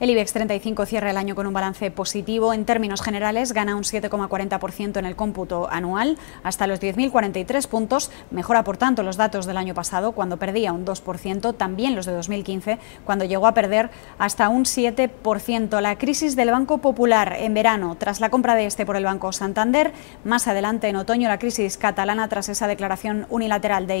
El IBEX 35 cierra el año con un balance positivo. En términos generales, gana un 7,40% en el cómputo anual, hasta los 10.043 puntos. Mejora, por tanto, los datos del año pasado, cuando perdía un 2%, también los de 2015, cuando llegó a perder hasta un 7%. La crisis del Banco Popular en verano, tras la compra de este por el Banco Santander. Más adelante, en otoño, la crisis catalana, tras esa declaración unilateral de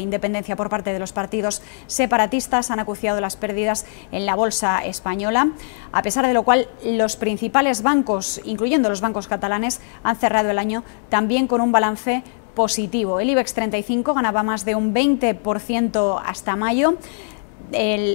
independencia por parte de los partidos separatistas, han acuciado las pérdidas en la bolsa española a pesar de lo cual los principales bancos, incluyendo los bancos catalanes, han cerrado el año también con un balance positivo. El IBEX 35 ganaba más de un 20% hasta mayo.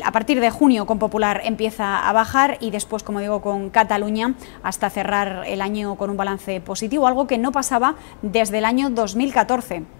a partir de junio con Popular empieza a bajar y después, como digo, con Cataluña hasta cerrar el año con un balance positivo, algo que no pasaba desde el año 2014.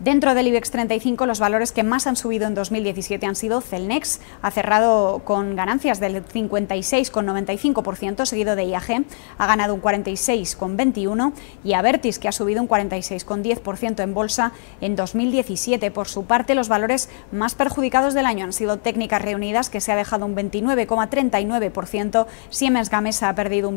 Dentro del IBEX 35, los valores que más han subido en 2017 han sido Celnex, ha cerrado con ganancias del 56,95%, seguido de IAG, ha ganado un 46,21%, y Avertis, que ha subido un 46,10% en bolsa en 2017. Por su parte, los valores más perjudicados del año han sido Técnicas Reunidas, que se ha dejado un 29,39%, Siemens Gamesa ha perdido un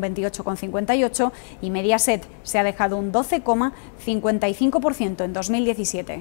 28,58% y Mediaset se ha dejado un 12,55% en 2017.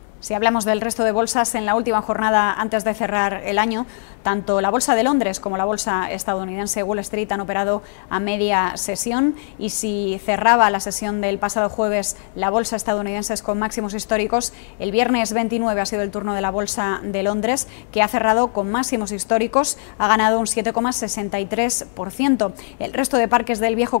Si hablamos del resto de bolsas, en la última jornada antes de cerrar el año, tanto la Bolsa de Londres como la Bolsa estadounidense Wall Street han operado a media sesión y si cerraba la sesión del pasado jueves la Bolsa estadounidense con máximos históricos, el viernes 29 ha sido el turno de la Bolsa de Londres que ha cerrado con máximos históricos, ha ganado un 7,63%. El resto de parques del viejo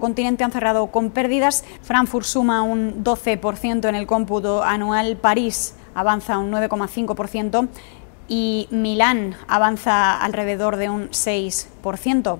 continente han cerrado con pérdidas. Frankfurt suma un 12% en el cómputo anual, París avanza un 9,5% y Milán avanza alrededor de un 6%.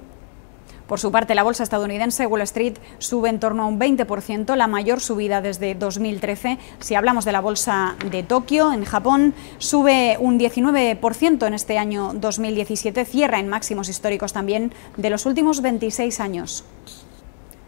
Por su parte, la bolsa estadounidense Wall Street sube en torno a un 20%, la mayor subida desde 2013. Si hablamos de la bolsa de Tokio, en Japón, sube un 19% en este año 2017, cierra en máximos históricos también de los últimos 26 años.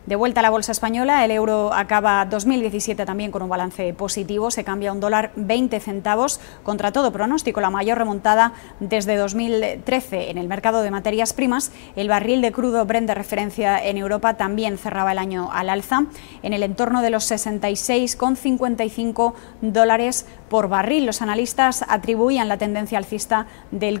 De vuelta a la bolsa española, el euro acaba 2017 también con un balance positivo, se cambia un dólar 20 centavos contra todo pronóstico, la mayor remontada desde 2013 en el mercado de materias primas. El barril de crudo Brent de referencia en Europa también cerraba el año al alza en el entorno de los 66,55 dólares por barril. Los analistas atribuían la tendencia alcista del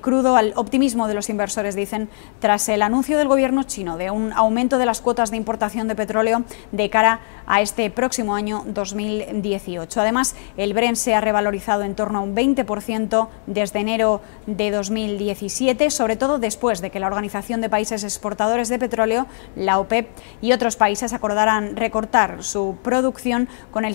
crudo al optimismo de los inversores, dicen, tras el anuncio del gobierno chino de un aumento de las cuotas de importación de petróleo de cara a este próximo año 2018. Además, el Brent se ha revalorizado en torno a un 20% desde enero de 2017, sobre todo después de que la Organización de Países Exportadores de Petróleo, la OPEP, y otros países acordaran recortar su producción con el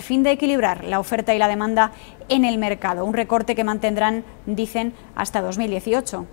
fin de equilibrar la oferta y la demanda en el mercado, un recorte que mantendrán, dicen, hasta 2018.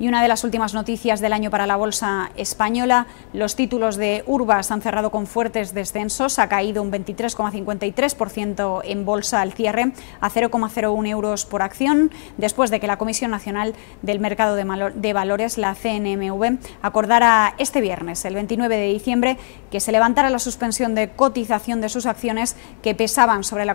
Y una de las últimas noticias del año para la bolsa española, los títulos de Urbas han cerrado con fuertes descensos, ha caído un 23,53% en bolsa al cierre a 0,01 euros por acción, después de que la Comisión Nacional del Mercado de Valores, la CNMV, acordara este viernes, el 29 de diciembre, que se levantara la suspensión de cotización de sus acciones que pesaban sobre la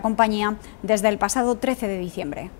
compañía desde el pasado 13 de diciembre.